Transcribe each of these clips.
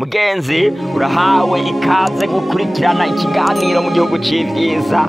mugenzi urahawe ikaze gukurikirana ikiganiro mu gihugu c'ivyiza.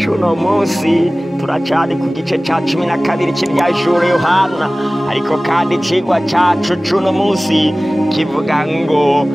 Cuno munsi turacari ku gice ca cumi na kabiri c'ivyajuru yohana. Ariko kandi icigwa cacu cuno munsi kivuga ngo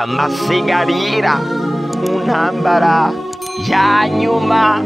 amasigarira mu ntambara ya nyuma.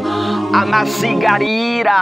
Amasigarira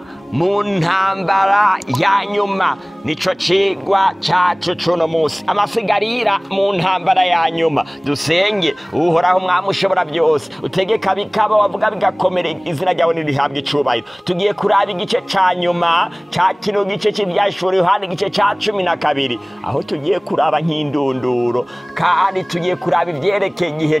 mu ntambara ya nyuma nico cigwa cacu cuno munsi. Amasigarira mu ntambara ya nyuma. Dusenge uhoraho mwami ushobora byose. Utegeka bikaba wavuga bigakomera. Izina ryawe nirihabwa icubahiro. Tugiye kuraba igice ca nyuma ca kino gice c'ivyashuri yohana igice ca cumi na kabiri. Aho tugiye kuraba nk'indunduro kandi tugiye kuraba ivyerekeye igihe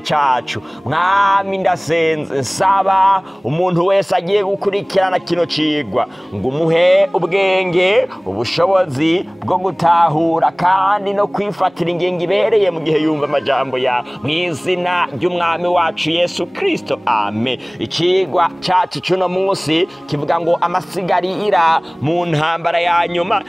cacu. Mwami ndasenze nsaba umuntu wese agiye gukurikirana kino cigwa. Ngo umuhe ubwenge ubushobozi bwo gutahura kandi no kwifatira ingingo ibereye mu gihe yumva amajambo yawe mu izina ry'umwami wacu yesu kirisito ame ikigwa cacu cuno munsi kivuga ngo amasigarira mu ntambara ya nyuma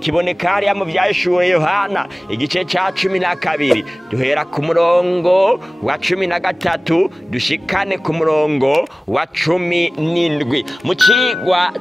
kiboneka hariya mu vyashuwe yohana igice ca cumi na kabiri. Duhera ku murongo wa cumi na gatatu dushikane ku murongo wa cumi n'indwi. Mu cigwa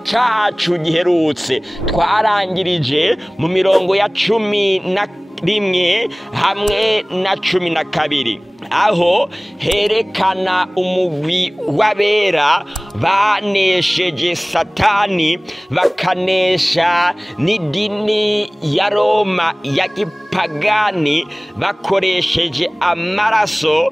cacu giherutse. Twarangirije mu mirongo ya cumi na rimwe hamwe na cumi na kabiri. Aho herekana umugwi w'abera banesheje satani bakanesha n'idini ya roma ya gipagani bakoresheje amaraso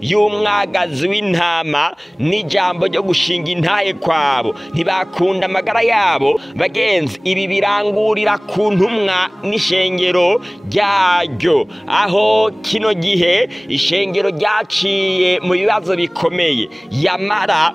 y'umwagazi w'intama n'ijambo ryo gushinga intaye kwabo. Ntibakunda amagara yabo. Bagenzi ibi birangurira ku ntumwa n'ishengero ryaryo. Aho kino gihe ishengero ryaciye mu bibazo bikomeye. Yamara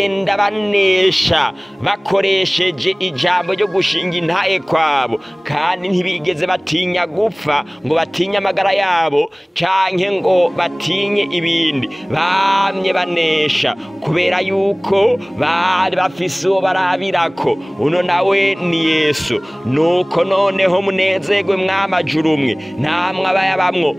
bagenda banesha bakoresheje ijambo ryo gushinga intaye kwabo. Kandi ntibigeze batinya gupfa ngo batinye amagara yabo canke ngo batinye ibindi. Bamye banesha kubera yuko bari bafise uwo barabirako. Uno nawe ni yesu. Nuko noneho munezerwe mwamajuru umwe. Namwe abayabamwo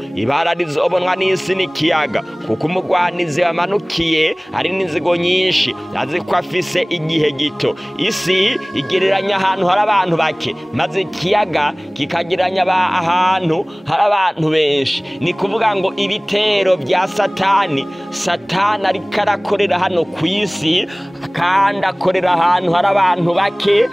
ibara rizobonwa n'isi n'ikiyaga. Kuko umugwanizi wamanukiye ari n'inzigo nyinshi. Azi ko afise igihe gito. Isi igereranya ahantu hari abantu bake. Maze ikiyaga kikagereranya ahantu hari abantu benshi. Ni kuvuga ngo ibitero bya satani. Satani ariko arakorera hano ku isi kandi akorera ahantu hari abantu bake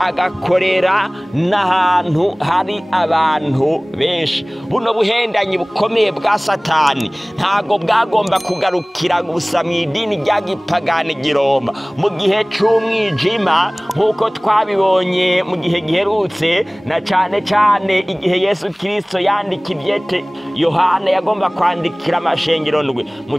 agakorera n'ahantu hari abantu benshi. Buno buhendanyi bukomeye bwa satani. Ntabwo bwagomba kugarukira gusa mu idini rya gipagani giromba mu gihe cy'umwijima nk'uko twabibonye mu gihe giherutse na cyane cyane igihe yesu kirisito yandika ibyete yohana yagomba kwandikira amashengero ndwi. Mu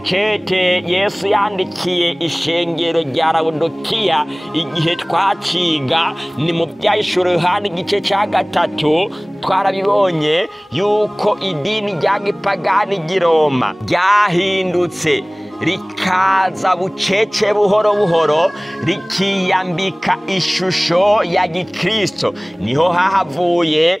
cete yesu yandikiye ishengero rya rabudokiya igihe twaciga ni mu byayishuro yohana igice cya gatatu twarabibonye yuko idini rya gipagani giroma ryahindutse. Rikaza bucece buhoro buhoro rikiyambika ishusho ya gikristo. Niho hahavuye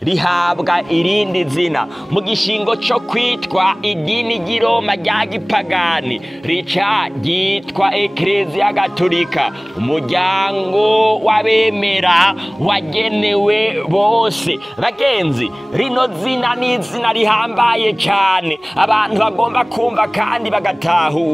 rihabwa irindi zina. Mu gishingo cyo kwitwa idini ry'iroma rya gipagani rica ryitwa ekereziya gatolika. Umuryango w'abemera wagenewe bose. Bagenzi rino zina ni izina rihambaye cyane abantu bagomba kumva kandi bagatahura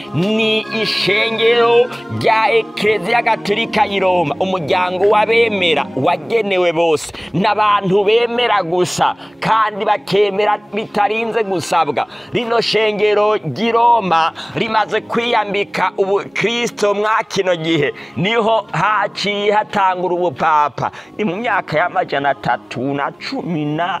ni ishengero rya ekereziya gatolika y'i roma. Umuryango w'abemera wagenewe bose. N'abantu bemera gusa kandi bakemera bitarinze gusabwa. Rino shengero ry'i roma rimaze kwiyambika ubukristo mwa kino gihe. Niho haciye hatangura ubupapa. Ni mu myaka y'amajana atatu na cumi na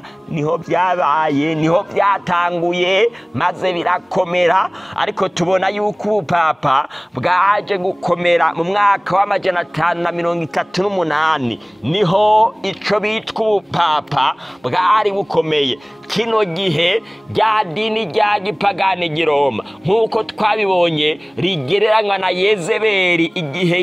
ni ho byabaye ni ho byatanguye maze birakomera. Ariko tubona yuko ubupapa bwaje gukomera mu mwaka w'amajana atanu na mirongo itatu n'umunani. Niho ico bitwa ubupapa bwari bukomeye. Kino gihe rya dini rya gipagani giroma nk'uko twabibonye rigereranywa na yezebeli igihe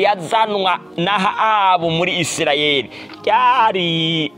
yazanwa na ahabu muri isirayeli. Yari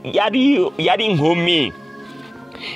yari inkumi.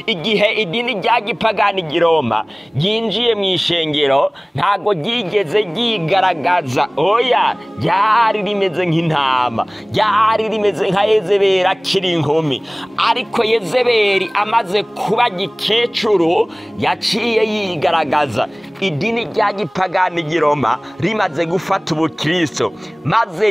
Igihe idini rya gipagani giroma ryinjiye mu ishengero ntabwo ryigeze ryigaragaza. Oya ryari rimeze nk'intama ryari rimeze nka yezeberi akiri inkumi. Ariko yezeberi amaze kuba gikecuru yaciye yigaragaza. Idini rya gipagani giroma rimaze gufata ubukristo maze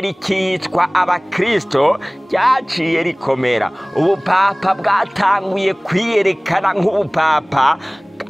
rikitwa abakristo ryaciye rikomera. Ubupapa bwatanguye kwiyerekana nk'ubupapa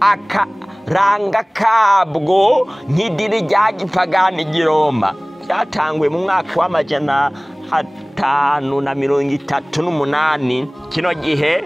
akaranga kabwo nk'idini rya gipagani giroma. Byatanguye mu mwaka w'amajana atanu na mirongo itatu n'umunani. Kino gihe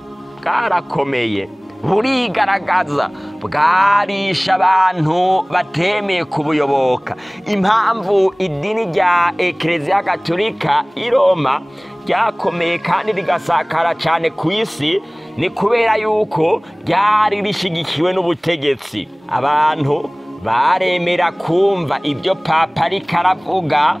bwarakomeye. Burigaragaza bwarisha abantu batemeye kubuyoboka. Impamvu idini rya ekereziya gatolika i roma ryakomeye kandi rigasakara cyane ku isi ni kubera yuko ryari rishyigikiwe n'ubutegetsi. Abantu baremera kumva ibyo papa ariko aravuga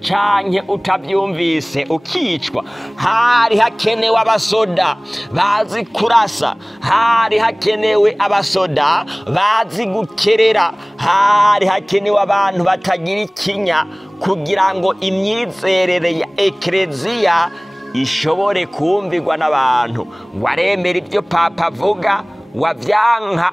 canke utabyumvise ukicwa. Hari hakenewe abasoda bazi kurasa hari hakenewe abasoda bazi gukerera hari hakenewe abantu batagira ikinya kugira ngo imyizerere ya ekereziya ishobore kumvirwa n'abantu. Waremera ibyo papa avuga wabyanka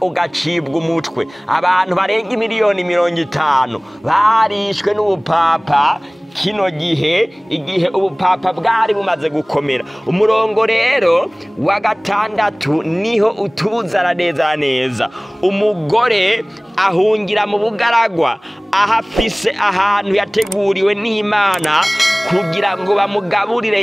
ugacibwa umutwe. Abantu barenga miliyoni mirongo itanu. Barishwe n'ubupapa. Kino gihe igihe ubupapa bwari bumaze gukomera. Umurongo rero wa gatandatu ni ho utuzana neza neza. Umugore ahungira mu bugaragwa aho afise ahantu yateguriwe n'imana kugira ngo bamugaburire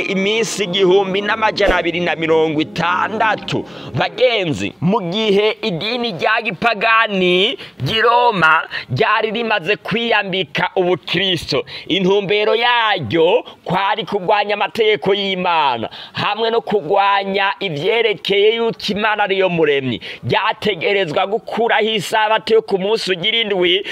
iminsi igihumbi n'amajana abiri na mirongo itandatu. Bagenzi mu gihe idini rya gipagani ry'iroma ryari rimaze kwiyambika ubukristo intumbero yaryo kwari kurwanya amategeko y'imana hamwe no kurwanya ivyerekeye yuko imana ariyo muremyi. Ryategerezwa gukuraho isabato yo ku munsi ugira indwi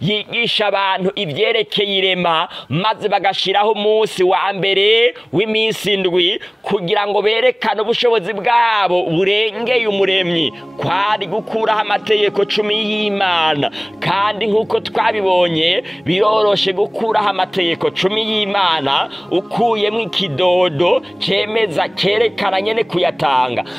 yigisha abantu ivyerekeye irema maze bagashiraho umunsi wa mbere w'iminsi indwi kugira ngo berekane ubushobozi bwabo burengeye umuremyi. Kwari gukuraho amategeko cumi y'imana. Kandi nk'uko twabibonye biroroshe gukuraho amategeko cumi y'imana ukuyemo ikidodo cyemeza cyerekana nyine kuyatanga.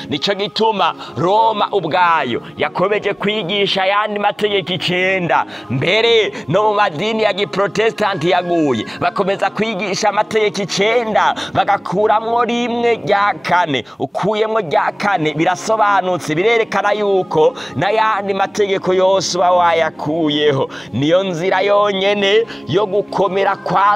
Nicyo gituma roma ubwayo yakomeje kwigisha ayandi mategeko icyenda mbere no mu madini ya giprotesitanti yaguye bakomeza kwigisha amategeko icyenda bagakuramwo rimwe rya kane. Ukuyemo rya kane birasobanutse birerekana yuko n'ayandi mategeko yose uba wayakuyeho. Niyo nzira yonyine yo gukomera kwa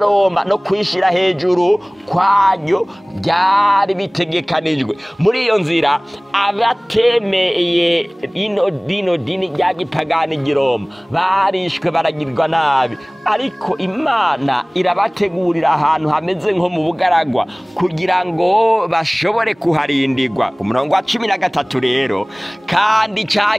roma no kwishyira hejuru kwaryo byari bitegekanijwe. Muri iyo nzira abatemeye ino dino dini rya gipagani giroma barishwe baragirwa nabi. Ariko imana irabategurira ahantu hameze nko mu bugaragwa kugira ngo bashobore kuharindirwa. Ku murongo wa cumi na gatatu rero kandi cya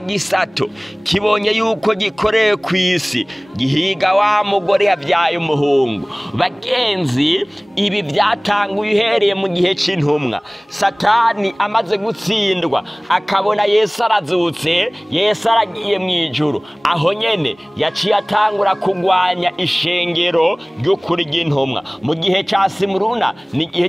gisato kibonye yuko gikorewe ku isi gihiga wa mugore yabyaye umuhungu. Bagenzi ibi byatanguye uhereye mu gihe cy'intumwa satani amaze gutsindwa akabona yesu arazutse yesu aragiye mu ijuru. Aho nyine yaciye atangura kurwanya ishengero ry'ukuri ry'intumwa. Mu gihe cya simuruna ni igihe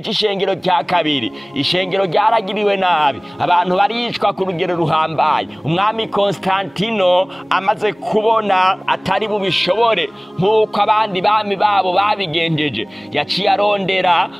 cy'ishengero rya kabiri. Ishengero ryaragiriwe nabi. Abantu baricwa ku rugero ruhambaye. Umwami konstantino amaze kubona atari bubishobore nk'uko abandi bami babo babigenjeje. Yaciye arondera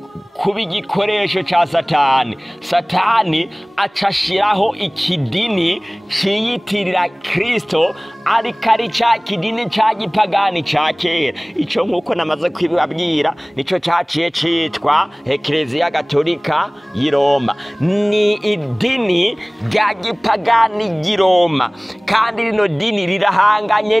kuba igikoresho cya satani. Satani acashiraho ikidini ciyitirira kirisito ari cya kidini cya gipagani cya kera. Icyo nk'uko namaze kubibabwira ni cyo cyaciye cyitwa ekereziya gatolika y'i roma. Ni idini rya gipagani ry'i roma kandi rino dini rirahanganye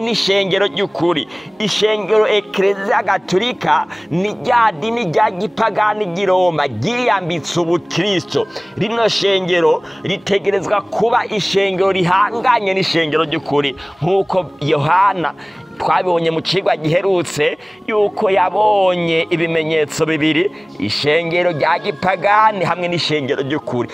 n'ishengero ry'ukuri. Ishengero ekereziya gatolika ni rya dini rya gipagani ry'i roma ryiyambitse ubukristo. Rino shengero ritegerezwa kuba ishengero rihanganye n'ishengero ry'ukuri. Nk'uko yohana twabibonye mu kigwa giherutse yuko yabonye ibimenyetso bibiri ishengero rya gipagani hamwe n'ishengero ry'ukuri.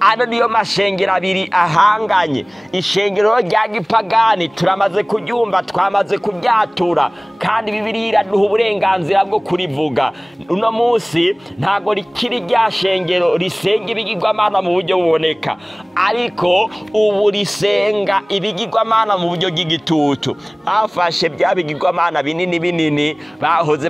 Ano niyo mashengero abiri ahanganye. Ishengero rya gipagani turamaze kuryumva twamaze kubyatura kandi bibiri iraduha uburenganzira bwo kurivuga. Uno munsi ntabwo rikiri rya shengero risenga ibigirwamana mu buryo buboneka. Ariko ubu risenga ibigirwamana mu buryo bw'igitutu. Bafashe bya bigirwamana binini binini bahoze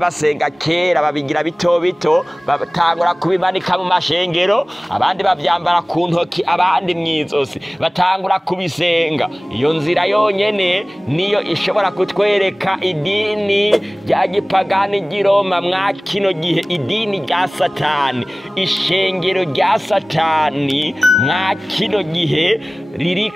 basenga kera babigira bito bito batangura kubimanika mu mashengero abandi babyambara ku ntoki abandi mu izosi batangura kubisenga. Iyo nzira yonyine niyo ishobora kutwereka idini rya gipagani ry'i Roma mwa kino gihe idini rya satani. Ishengero rya satani mwa kino gihe riri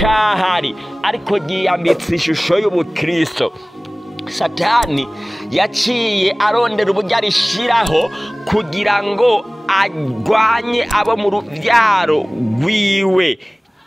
kahari ariko ryiyambitse ishusho y'ubukristo. Satani yaciye arondera uburyo arishiraho kugira ngo arwanye abo mu rubyaro rwiwe.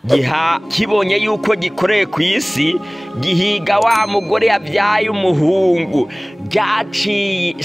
Giha kibonye yuko gikoreye ku isi gihiga wa mugore yabyaye umuhungu. Ryaciye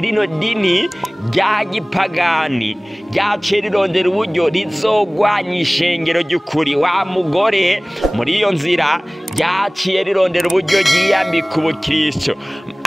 rino dini rya gipagani ryaciye rirondera uburyo rizogwanya ishengero ry'ukuri. Wa mugore muri iyo nzira ryaciye rirondera uburyo ryiyambika ubukristo.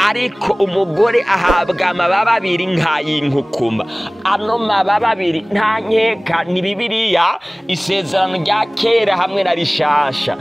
Ariko umugore ahabwa amababa abiri nk'ay'inkukuma ano mababa abiri nta nkeka ni bibiriya isezerano rya kera hamwe na rishasha.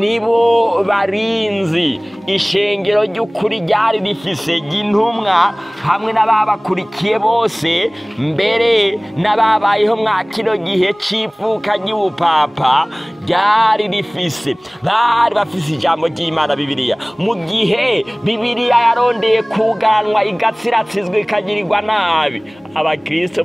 Nibo barinzi. Ishengero ry'ukuri ryari rifise intumwa hamwe n'ababakurikiye bose mbere n'ababayeho mwa kino gihe cy'ivuka ry'ubupapa ryari rifise. Bari bafise ijambo ry'imana bibiriya mu gihe bibiriya yarondeye kuganwa igatsiratsizwa ikagirirwa nabi. Abakristo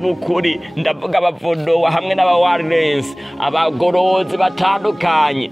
b'ukuri ndavuga abavudowa hamwe n'abawarensi abagorozi batandukanye.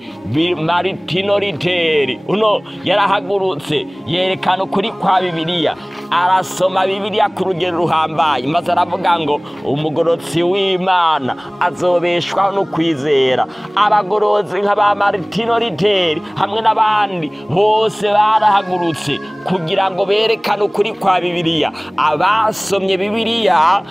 Maritino riteri uno yarahagurutse yerekana ukuri kwa bibiriya arasoma bibiriya ku rugero ruhambaye. Maze aravuga ngo umugorotsi w'imana azobeshwaho no kwizera abagorozi nka ba maritino riteri hamwe n'abandi bose barahagurutse kugira ngo berekane ukuri kwa bibiriya abasomye bibiriya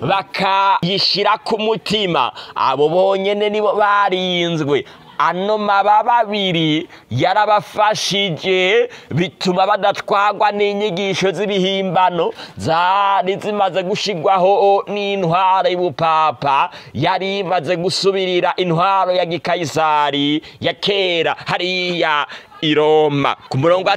bakayishyira ku mutima. Abo bonyine nibo barinzwe. Ano mababa abiri yarabafashije bituma badatwagwa n'inyigisho z'ibihimbano zari zimaze gushyirwaho n'intwaro y'ubupapa. Yari imaze gusubirira intwaro ya gikayisari ya kera hariya. I Roma ku murongo wa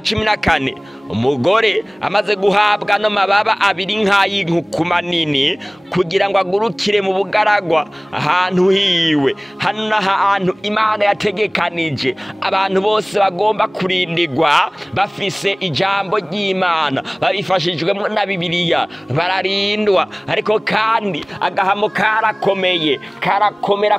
cumi na kane umugore amaze guhabwa ano mababa abiri nk'ay'inkukuma nini kugira ngo agurukire mu bugaragwa ahantu hiwe. Hano n'ahantu imana yategekanije. Abantu bose bagomba kurindirwa bafise ijambo ry'imana. Babifashijwemo na bibiliya. Bararindwa. Ariko kandi agahamo karakomeye. Karakomera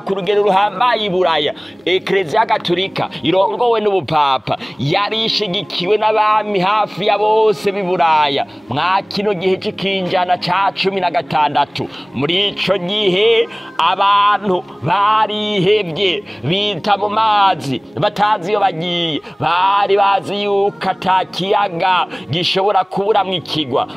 ku rugero ruhambaye i buraya. Ekereziya gatulika irongowe n'ubupapa. Yari ishigikiwe n'abami hafi ya bose b'i buraya. Mwa kino gihe cy'ikinjana cya cumi na gatandatu. Muri icyo gihe abantu barihebye bita mu mazi batazi iyo bagiye. Bari bazi yuko atakiyaga gishobora kuburamo ikigwa.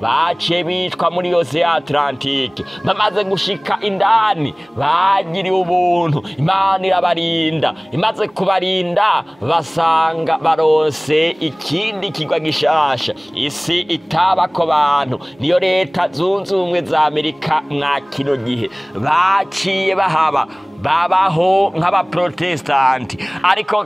Baciye bitwa muri yose ya atlantike. Bamaze gushika indani bagiriwe ubuntu. Imana irabarinda. Imaze kubarinda basanga barose ikindi kigwa gishasha. Isi itabako bantu. Niyo leta zunze ubumwe za amerika mwa kino gihe. Baciye bahaba. Babaho nk'abaprotesitanti ariko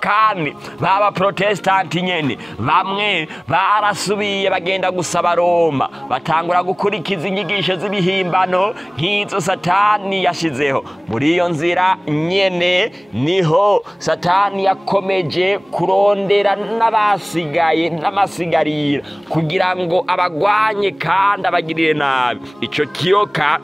kandi b'abaprotesitanti nyine bamwe barasubiye bagenda gusaba roma. Batangura gukurikiza inyigisho z'ibihimbano nk'izo satani yashyizeho muri iyo nzira nyine ni ho satani yakomeje kurondera n'abasigaye n'amasigarira kugira ngo abagwanye kandi abagirire nabi. Icyo kiyoka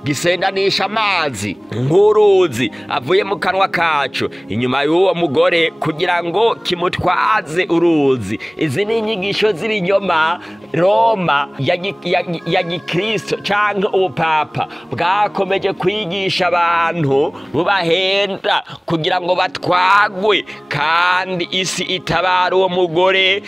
gisendanisha amazi nk'uruzi avuye cyavuye mu kanwa kacu. Inyuma y'uwo mugore kugira ngo kimutwaze uruzi. Izi ni inyigisho z'ibinyoma roma ya gi- ya gi- ya gikristo cyangwa ubupapa bwakomeje kwigisha abantu bubahenda kugira ngo batwagwe. Kandi isi itabara uwo mugore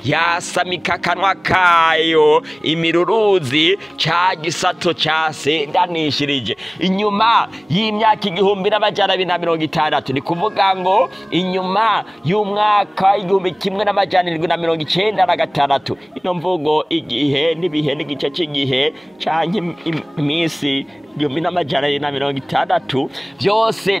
yasamika akanwa kayo. Imiruruzi cya gisato cyasendanishirije inyuma y'imyaka igihumbi n'amajana abiri na mirongo itandatu. Ni kuvuga ngo inyuma y'umwaka igihumbi kimwe n'amajana irindwi na mirongo icyenda na gatandatu. Ino mvugo igihe n'ibihe n'igice cy'igihe cyangwa im- im- iminsi igihumbi n'amajana abiri na mirongo itandatu byose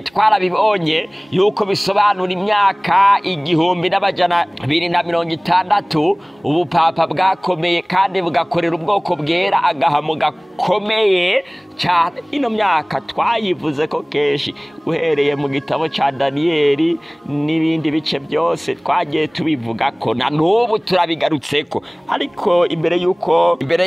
twarabibonye yuko bisobanura imyaka igihumbi n'amajana abiri na mirongo itandatu. Ubupapa bwakomeye kandi bugakorera ubwoko bwera agahamo gakomeye. Cyane. Ino myaka twayivuze ko kenshi uhereye mu gitabo cya daniyeli n'ibindi bice byose twagiye tubivuga ko na n'ubu turabigarutseko. Ariko imbere y'uko imbere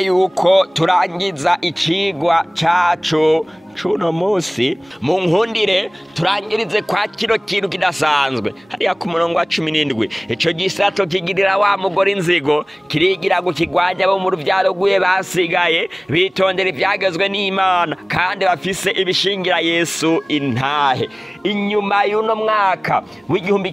y'uko turangiza ikigwa cyacu cuno munsi mu nkundire turangirize kwa kino kintu kidasanzwe. Hariya ku murongo wa cumi n'indwi. Ico gisato kigirira wa mugore inzigo kirigira ngo kigwanye abo mu ruvyaro rwiwe basigaye bitondera ivyagezwe n'imana. Kandi bafise ibishingira yesu intahe. Inyuma y'uno mwaka w'igihumbi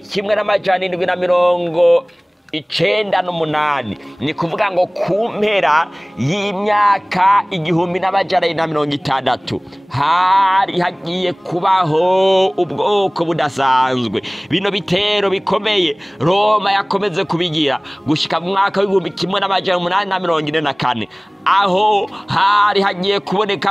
kimwe n'amajana indwi na mirongo icenda n'umunani. Ni kuvuga ngo ku mpera y'imyaka igihumbi n'amajana abiri na mirongo itandatu hari hagiye kubaho ubwoko budasanzwe. Bino bitero bikomeye roma yakomeze kubigira gushika mu mwaka w'igihumbi kimwe n'amajana umunani na mirongo ine na kane. Aho hari hagiye kuboneka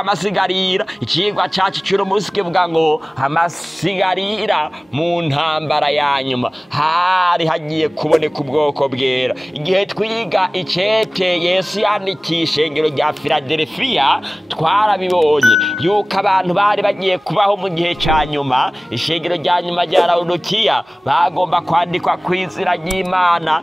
amasigarira. Ikigwa cacu cy'uno munsi kivuga ngo amasigarira mu ntambara ya nyuma. Hari hagiye kuboneka ubwoko bwera. Igihe twiga icete yesu yandikiye ishengero rya filadelfiya twarabibonye. Yuko abantu bari bagiye kubaho mu gihe cya nyuma ishengero rya nyuma rya lawudokiya bagomba kwandikwa ku izina ry'imana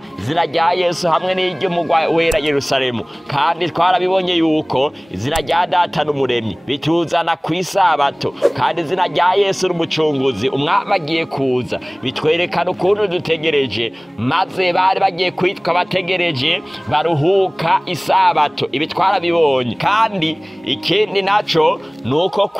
izina rya yesu hamwe n'iry'umugwa wera yerusalemu. Kandi twarabibonye yuko izina rya data n'umuremyi bituzana ku isabato. Kandi izina rya yesu n'umucunguzi umwami agiye kuza. Bitwerekana ukuntu dutegereje maze bari bagiye kwitwa bategereje baruhuka isabato. Ibi twarabibonye. Kandi ikindi naco ni uko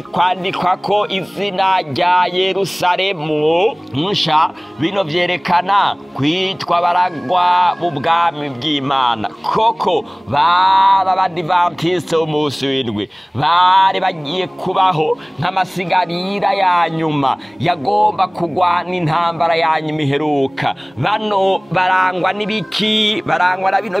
kwandikwa ko izina rya yerusalemu nsha bino vyerekana kwitwa baragwa b'ubwami bw'imana. Koko bari abadivantisite b'umunsi w'indwi. Bari bagiye kubaho nk'amasigarira ya nyuma. Yagomba kugwana intambara ya nyuma iheruka. Bano barangwa n'ibiki barangwa na bino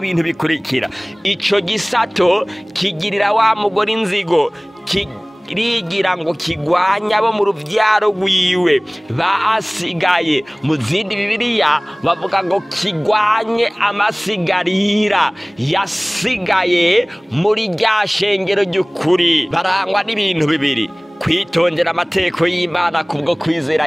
bintu bikurikira. Ico gisato kigirira wa mugore inzigo kirigira ngo kigwanye abo mu ruvyaro rwiwe. Basigaye mu zindi bibiliya bavuga ngo kigwanye amasigarira. Yasigaye muri rya shengero ry'ukuri. Barangwa n'ibintu bibiri kwitondera amategeko y'imana kubwo kwizera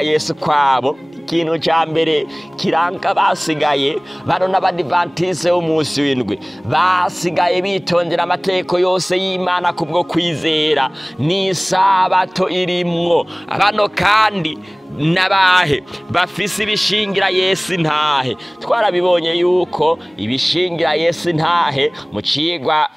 yesu kwabo ikintu cya mbere kiranga basigaye bano n'abadivantisite b'umunsi w'indwi. Basigaye bitondera amategeko yose y'imana kubwo kwizera. N'isabato irimwo. Bano kandi n'abahe? Bafise ibishingira yesu intahe twarabibonye yuko ibishingira yesu intahe mu cigwa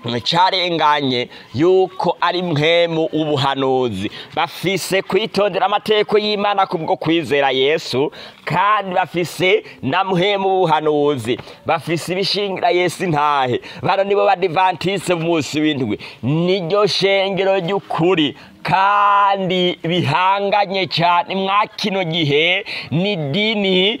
carenganye yuko ari mwemu w'ubuhanuzi. Bafise kwitondera amategeko y'imana kubwo kwizera yesu kandi bafise na mwemu w'ubuhanuzi. Bafise ibishingira yesu intahe bano nibo badivantise b'umunsi w'indwi. Niryo shengero ry'ukuri. Kandi bihanganye cyane mwa kino gihe ni dini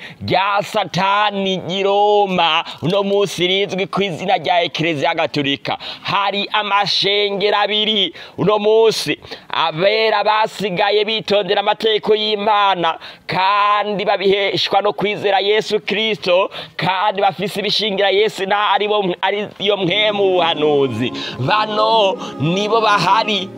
rya satani ry'iroma uno munsi rizwi ku izina rya ekereziya gatolika. Hari amashengero abiri uno munsi. Abera basigaye bitondera amategeko y'imana. Kandi babiheshwa no kwizera yesu kirisito kandi bafise ibishingira yesu na ariyo mwemu buhanuzi bano nibo bahari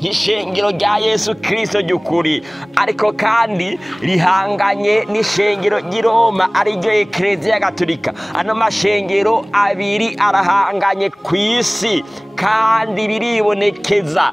nk'ishengero rya yesu kirisito ry'ukuri. Ariko kandi rihanganye n'ishengero ry'i roma ari ryo ekereziya gatolika. Ano mashengero abiri arahanganye ku isi kandi biribonekeza.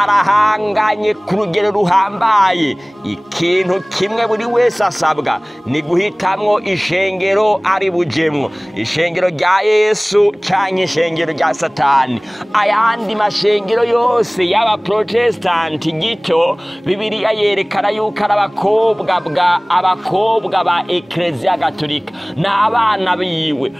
Arahanganye ku rugero ruhambaye. Ikintu kimwe buri wese asabwa ni guhitamwo ishengero ari bujemwo. Ishengero rya yesu cyangwa ishengero rya satani. Ayandi mashengero yose y'abaprotesitanti gito bibiliya yerekana yuko ari abakobwa bwa abakobwa ba ekereziya gatolika. Ni abana biwe.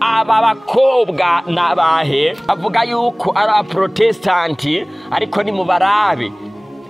Aba bakobwa ni abahe avuga yuko ari abaprotesitanti ariko ni mu barabe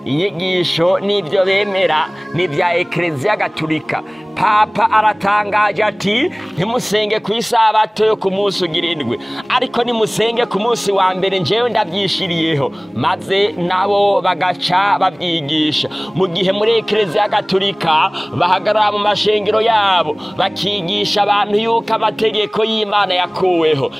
inyigisho n'ibyo bemera ni ibya ekereziya gatolika papa aratangaje ati ntimusenge ku isabato yo ku munsi ugira indwi ariko nimusenge ku munsi wa mbere njyewe ndabyishiriyeho. Maze nabo bagaca babyigisha. Mu gihe muri ekereziya gatolika bahagarara mu mashengero yabo bakigisha abantu yuko amategeko y'imana yakuweho.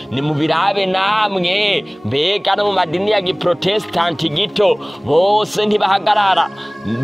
Ni mu birabe namwe mbega no mu madini ya giprotesitanti gito bose ntibahagarara.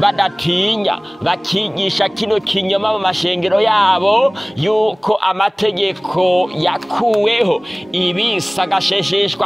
Badatinya bakigisha kino kinyoma mu mashengero yabo yuko amategeko yakuweho. Ibisa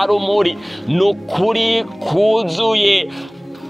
rumuri. Ni ukuri kuzuye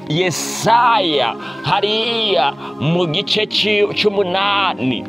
yesaya hariya mu gice cy'umunani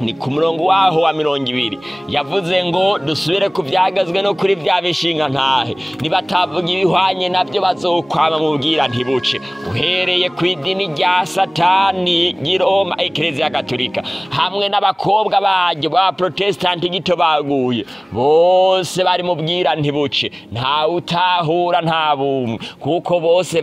ni ku murongo waho wa mirongo ibiri. Yavuze ngo dusubire ku byagazwe no kuri bya bishinga ntahe. Nibatavuga ibihwanye na byo bazokwama mubwira ntibuce. Uhereye ku idini rya satani ry'iroma ekereziya gatolika hamwe n'abakobwa baryo b'abaprotesitanti gito baguye. Bose bari mubwira ntibuce. Ntawe utahura nta bumwe. Kuko bose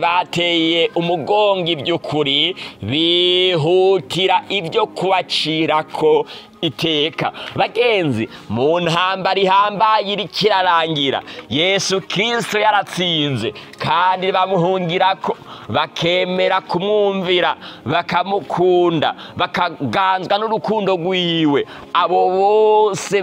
bateye umugongo iby'ukuri bihutira ibyo kubacirako. Iteka. Bagenzi mu ntambara ihambaye iri kirarangira. Yesu kirisito yaratsinze kandi bamuhungirako bakemera kumwumvira bakamukunda bakaganzwa n'urukundo rwiwe. Abo bose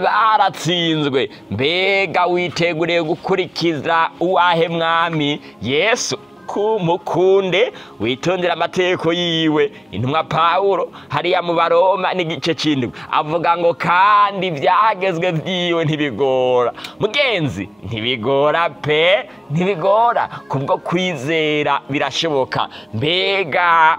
baratsinzwe. Mbega witeguriye gukurikiza uwahe mwami? Yesu. Kumukunde witondera amategeko yiwe. Intumwa pawulo hariya mu baroma n'igice cy'indwi avuga ngo kandi ibyagezwe byiwe ntibigora. Mugenzi ntibigora pe ntibigora. Kubwo kwizera birashoboka. Mbega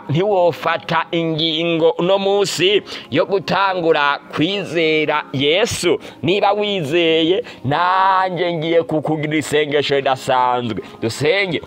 ntiwofata ingingo uno munsi yo gutangura kwizera yesu. Niba wizeye nanjye ngiye kukugira isengesho ridasanzwe. Dusenge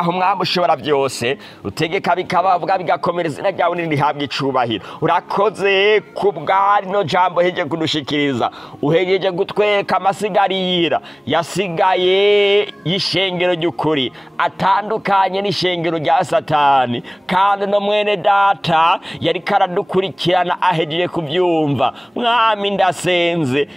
uhoraho umwami ushobora byose utegeka bikabavuga bigakomera izina ryawe nirihabwa icubahiro. Urakoze ku bwa rino jambo heje kudushikiriza. Uhejeje gutwereka amasigarira. Yasigaye y'ishengero ry'ukuri. Atandukanye n'ishengero rya satani. Kandi no mwene data yari karadukurikirana ahejeje kubyumva mwami ndasenze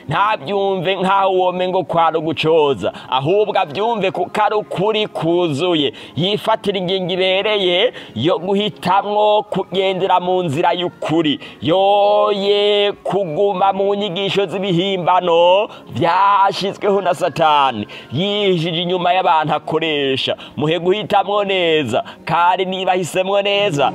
ntabyumve nk'aho wome ngo kwari ugucoza ahubwo abyumve kuko ari ukuri kuzuye. Yifatira ingingo ibereye yo guhitamwo kugendera mu nzira y'ukuri. Yoye kuguma mu nyigisho z'ibihimbano byashyizweho na satani. Yihishije inyuma y'abantu akoresha. Muhe guhitamwo neza kandi niba ahisemwo neza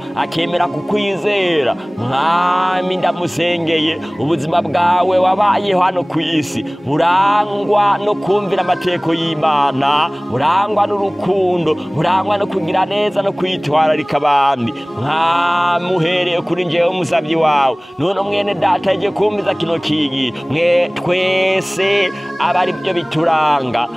akemera kukwizera. Mwami ndamusengeye ubuzima bwawe wabayeho hano ku isi. Burangwa no kumvira amategeko y'imana burangwa n'urukundo burangwa no kugira neza no kwitwararika abandi. Mwamuhereye kuri njyewe umusabyi wawe. None mwene data yagiye kumviza kino kigi mwe twese aba ari byo bituranga.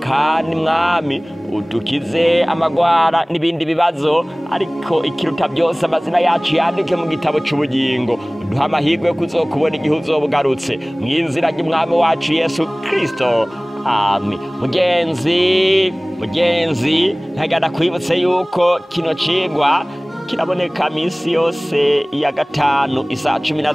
Kandi mwami udukize amagwara n'ibindi bibazo ariko ikiruta byose amazina yacu yandike mu gitabo cy'ubugingo duha amahirwe yo kuzokubona igihe uzoba ugarutse mu izina ry'umwami wacu yesu kirisito amen. Mugenzi. Mugenzi ntagana kwibutse yuko kino cigwa kiraboneka minsi yose ya gatanu isaha cumi na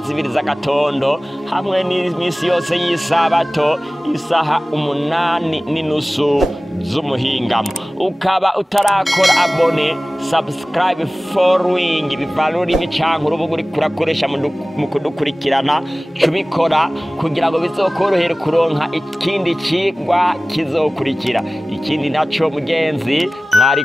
zibiri z'agatondo hamwe n'iminsi yose y'isabato isaha umunani n'inusu z'umuhingamo. Ukaba utarakora abone subscribe following bivana ururimi cyangwa urubuga uri kurakoresha mu kudukurikirana cubikora kugira ngo bizokorohere kuronka ikindi cigwa kizokurikira. Ikindi naco mugenzi mwari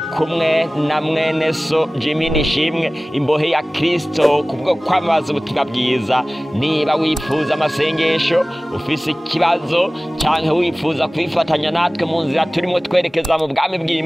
kumwe na mwene so jimmy nishimwe imbohe ya kirisito kubwo kwamamaza ubutumwa bwiza. Niba wifuza amasengesho ufise ikibazo cyangwa wifuza kwifatanya natwe mu nzira turimo twerekeza mu bwami bw'imana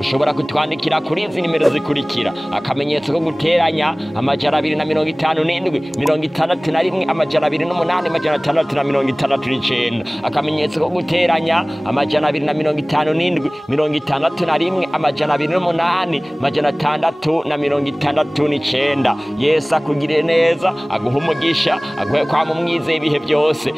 ushobora kutwandikira kuri izi nimero zikurikira. Akamenyetso ko guteranya amajana abiri na mirongo itanu n'indwi mirongo itandatu na rimwe amajana abiri n'umunani amajana atandatu na mirongo itandatu n'icenda. Akamenyetso ko guteranya amajana abiri na mirongo itanu n'indwi mirongo itandatu na rimwe amajana abiri n'umunani amajana atandatu na mirongo itandatu n'icenda. Yesu akugirire neza aguha umugisha aguhe kwama umwizeye ibihe byose.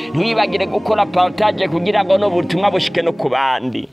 Ntiwibagire gukora partage kugira ngo n'ubutumwa bushike no ku bandi.